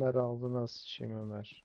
Ömer aldı nasıl sıçayım Ömer.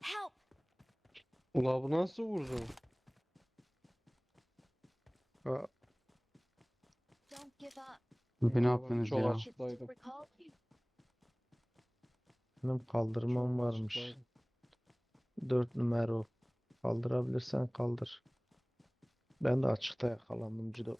Help! Ula bu nasıl vurdun? Ha, Don't give up. Bir ne yaptınız çok ya? açık. Açıklaydım. Recall you. benim kaldırmam Çok varmış. açıklaydım. 4 numara o. Kaldırabilirsen kaldır. Ben de açıkta yakalandım Cido.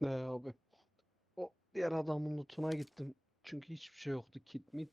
Ne abi? O diğer adamın lootuna gittim. Çünkü hiçbir şey yoktu. Kit mit.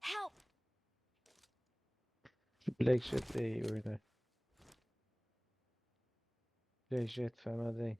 Help! Black Jet de iyi oynar. Black Jet fena değil.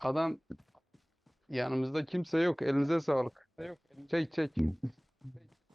Adam yanımızda kimse yok. Elinize sağlık. Çek çek.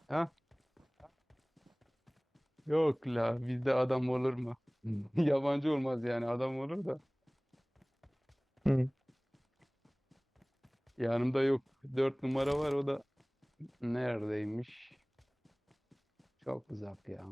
Ha? Yok la bizde adam olur mu? Yabancı olmaz yani adam olur da. Hı. Yanımda yok. Dört numara var o da neredeymiş? Çok uzak ya.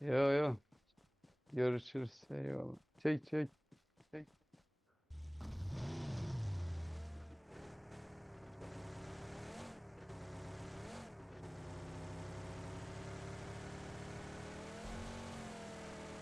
Yo yo. Görüşürüz. Eyvallah. Çek çek. Çek.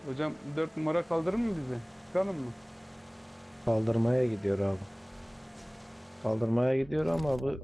Hocam dört numara kaldırır mı bizi? Çıkalım mı? Kaldırmaya gidiyor abi. Kaldırmaya gidiyor ama bu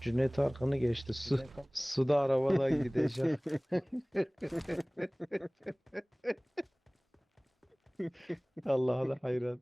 Cüneyt Arkın'ı geçti. Su, suda arabadan gidecek. Allah'a hayran.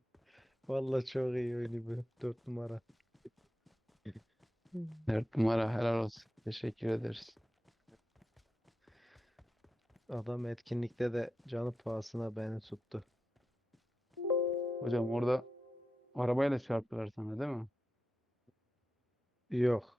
Vallahi çok iyi oynuyor bu 4 numara. Dört numara helal olsun. Teşekkür ederiz. Adam etkinlikte de canı pahasına beni tuttu. Hocam orada arabayla çarptılar sana değil mi? Yok.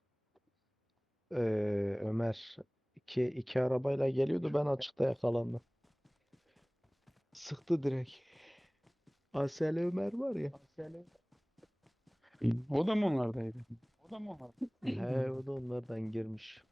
Ee, Ömer iki, iki arabayla geliyordu ben açıkta yakalandım. Sıktı direkt. Asel Ömer var ya. O da mı onlardaydı? O da mı onlardaydı? He o da onlardan girmiş.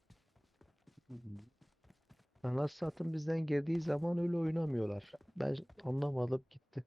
Anasını satayım bizden girdiği zaman öyle oynamıyorlar. Ben anlamadım gitti.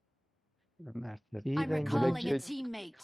İyi I'm ben recalling a Black, teammate.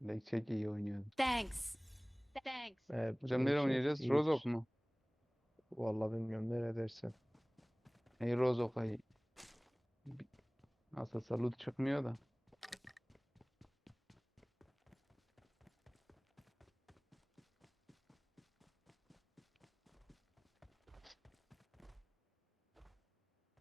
Blackjack iyi oynuyordu. Thanks. Thanks. He, Hocam nereye oynayacağız? Rozok mu? Vallahi bilmiyorum nereye dersen. Hey Rozok'a iyi. Bir- Nasılsa loot çıkmıyor da.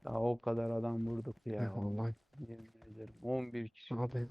Daha o kadar adam vurduk ya. Vallahi. Yemin ederim. 11 kişi. Abi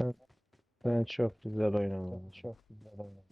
Ben çok güzel oynamadım. Çok güzel oynadım.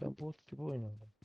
Ben bot gibi oynadım.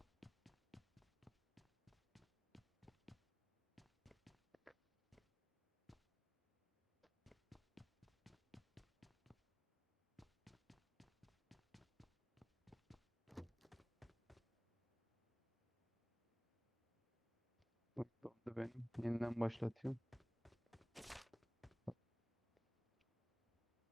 Dondu benim. Yeniden başlatıyorum.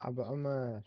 Abi Ömer.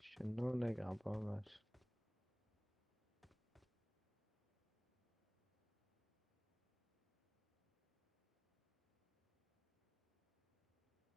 Şunu ne abi Ömer.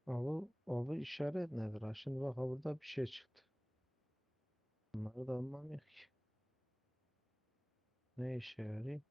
Abi, abi işaret nedir? Şimdi bak burada bir şey çıktı. Bunları da anlamıyor ki. Ne işe yarıyor?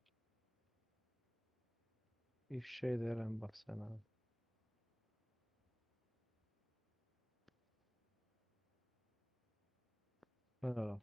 Bir şey derim bak sen abi. Ha.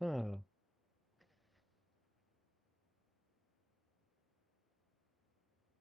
Ha.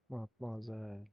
Matmazel.